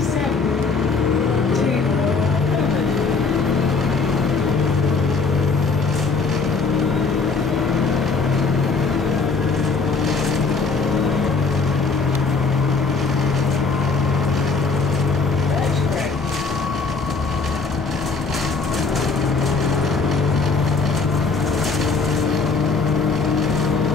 said.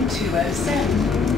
9207.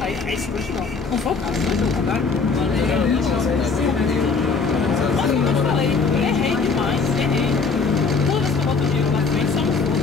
Aí, se gostou. Não foi o caso, eu como eu te falei, errei demais, errei. Toda vez que eu boto o Diego na frente, só um fogo.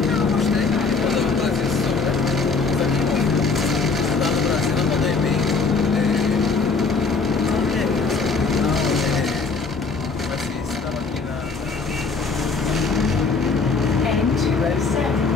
N207 to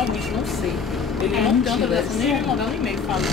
realmente não sei. Ele não canta dessa nem uma novela e meio fala. to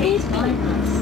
8 bypass.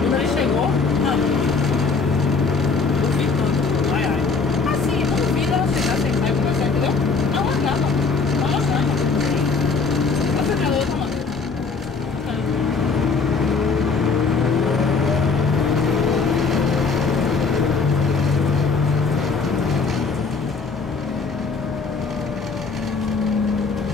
Quando ele chegou, ah,